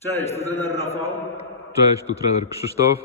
Cześć, tu trener Rafał. Cześć, tu trener Krzysztof.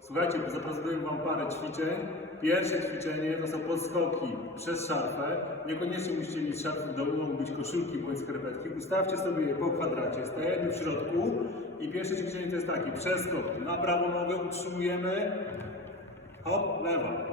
Słuchajcie, zaprezentuję Wam parę ćwiczeń. Pierwsze ćwiczenie to są podskoki przez szarfę. Niekoniecznie musicie mieć szarfy w domu, mogą być koszulki bądź skarpetki. Ustawcie sobie je po kwadracie, stajemy w środku i pierwsze ćwiczenie to jest taki przeskok. Na prawą nogę utrzymujemy, hop, lewa,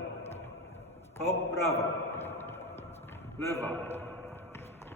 hop, prawa, lewa,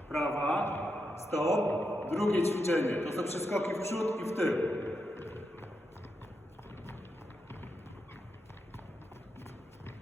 prawa, stop. Drugie ćwiczenie to są przeskoki w przód i w tył.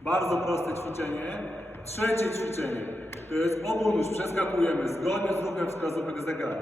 Bardzo proste ćwiczenie. Trzecie ćwiczenie to jest obunóż. Przeskakujemy zgodnie z ruchem wskazówek zegara.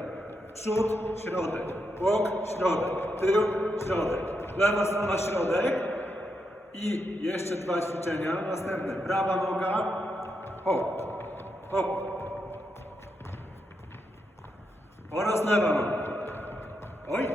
Przód, środek, bok, środek, tył, środek. Lewa strona, środek. I jeszcze dwa ćwiczenia. Następne. Prawa noga. Hop, hop. Oraz lewa. Oj.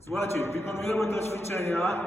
Słuchajcie, wykonujemy te ćwiczenia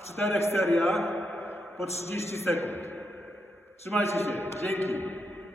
w czterech seriach po 30 sekund. Trzymajcie się. Dzięki.